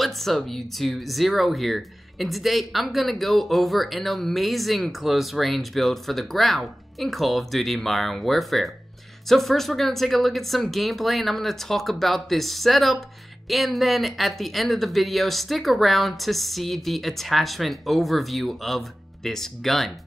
What's up YouTube, Zero here, and today I'm gonna go over an amazing close range build for the Grau in Call of Duty Modern Warfare. So first we're gonna take a look at some gameplay and I'm gonna talk about this setup and then at the end of the video stick around to see the attachment overview of this gun.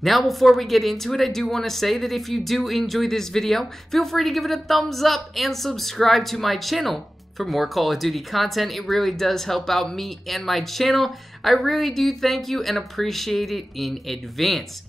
Now before we get into it, I do want to say that if you do enjoy this video, feel free to give it a thumbs up and subscribe to my channel for more Call of Duty content. It really does help out me and my channel. I really do thank you and appreciate it in advance.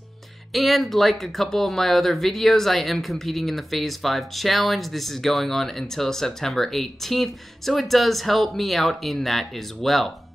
And like a couple of my other videos, I am competing in the Faze 5 Challenge. This is going on until September 18th, so it does help me out in that as well.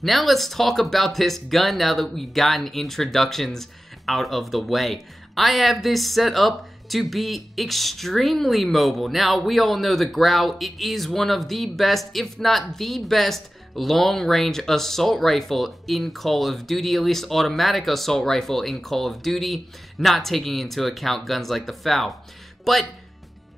Now let's talk about this gun now that we've gotten introductions out of the way. I have this set up to be extremely mobile. Now, we all know the Grau. it is one of the best, if not the best, long range assault rifle in Call of Duty, at least automatic assault rifle in Call of Duty, not taking into account guns like the FAL. But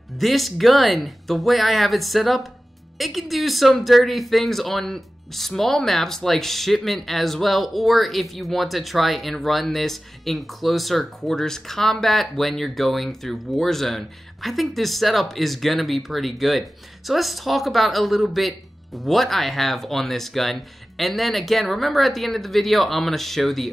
this gun, the way I have it set up, it can do some dirty things on small maps like shipment as well or if you want to try and run this in closer quarters combat when you're going through warzone. I think this setup is gonna be pretty good. So let's talk about a little bit what i have on this gun. And then again remember at the end of the video i'm gonna show the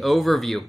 overview.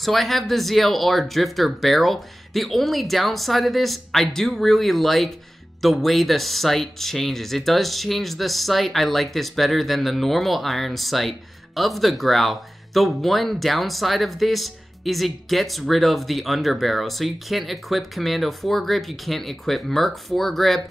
So I have the ZLR Drifter barrel. The only downside of this, I do really like the way the sight changes. It does change the sight. I like this better than the normal iron sight of the Grau. The one downside of this is it gets rid of the underbarrel. So you can't equip Commando foregrip, you can't equip Merc foregrip.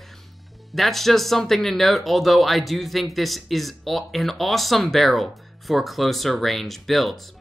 That's just something to note, although I do think this is an awesome barrel for closer range builds.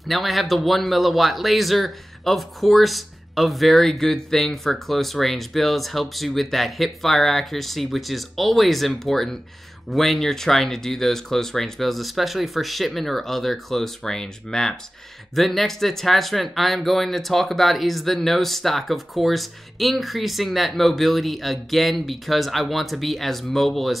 Now I have the 1 milliwatt laser. Of course, a very good thing for close range builds, helps you with that hip fire accuracy, which is always important when you're trying to do those close range builds, especially for shipment or other close range maps. The next attachment I'm going to talk about is the no stock, of course, increasing that mobility again because I want to be as mobile as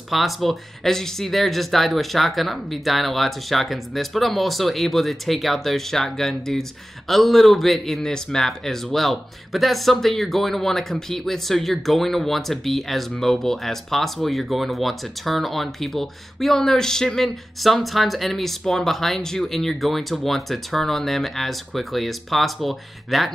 possible. As you see there, just died to a shotgun. I'm gonna be dying a lot to shotguns in this, but I'm also able to take out those shotgun dudes a little bit in this map as well. But that's something you're going to want to compete with, so you're going to want to be as mobile as possible. You're going to want to turn on people. We all know shipment, sometimes enemies spawn behind you and you're going to want to turn on them as quickly as possible. That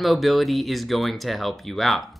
mobility is going to help you out.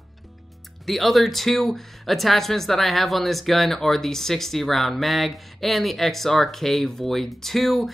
The other two attachments that I have on this gun are the 60 round mag and the XRK Void 2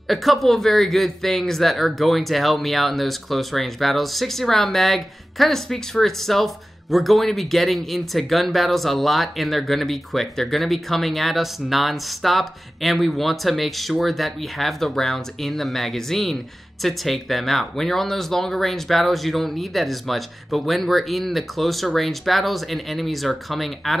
a couple of very good things that are going to help me out in those close range battles. 60 round mag kind of speaks for itself. We're going to be getting into gun battles a lot and they're going to be quick. They're going to be coming at us non-stop and we want to make sure that we have the rounds in the magazine to take them out. When you're on those longer range battles, you don't need that as much. But when we're in the closer range battles and enemies are coming at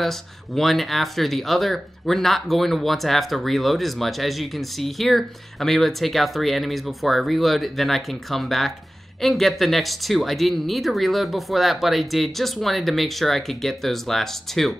us one after the other, we're not going to want to have to reload as much. As you can see here, I'm able to take out three enemies before I reload, then I can come back and get the next two. I didn't need to reload before that, but I did. Just wanted to make sure I could get those last two.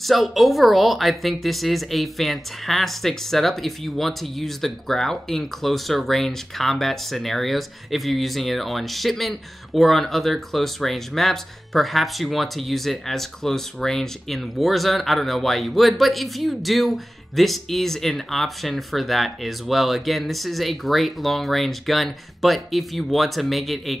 So overall, I think this is a fantastic setup if you want to use the Grau in closer range combat scenarios. If you're using it on shipment or on other close range maps, perhaps you want to use it as close range in Warzone. I don't know why you would, but if you do, this is an option for that as well. Again, this is a great long range gun, but if you want to make it a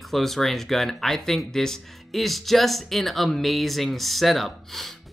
close range gun, I think this is just an amazing setup.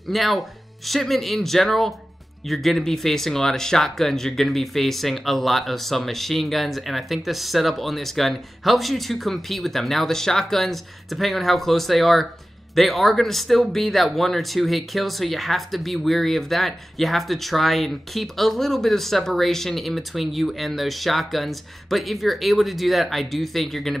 Now, Shipment in general, you're going to be facing a lot of shotguns, you're going to be facing a lot of submachine guns, and I think the setup on this gun helps you to compete with them. Now, the shotguns, depending on how close they are, they are going to still be that one or two hit kill, so you have to be weary of that. You have to try and keep a little bit of separation in between you and those shotguns. But if you're able to do that, I do think you're going to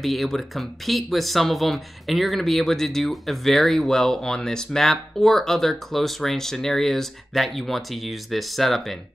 be able to compete with some of them, and you're going to be able to do very well on this map or other close range scenarios that you want to use this setup in.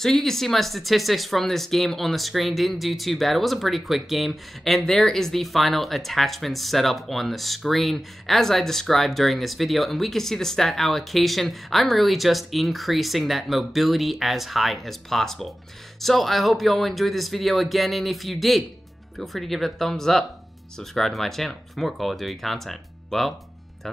So you can see my statistics from this game on the screen. Didn't do too bad. It was a pretty quick game. And there is the final attachment setup on the screen as I described during this video. And we can see the stat allocation. I'm really just increasing that mobility as high as possible. So I hope you all enjoyed this video again. And if you did, feel free to give it a thumbs up. Subscribe to my channel for more Call of Duty content. Well, until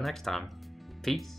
next time, peace.